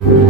you.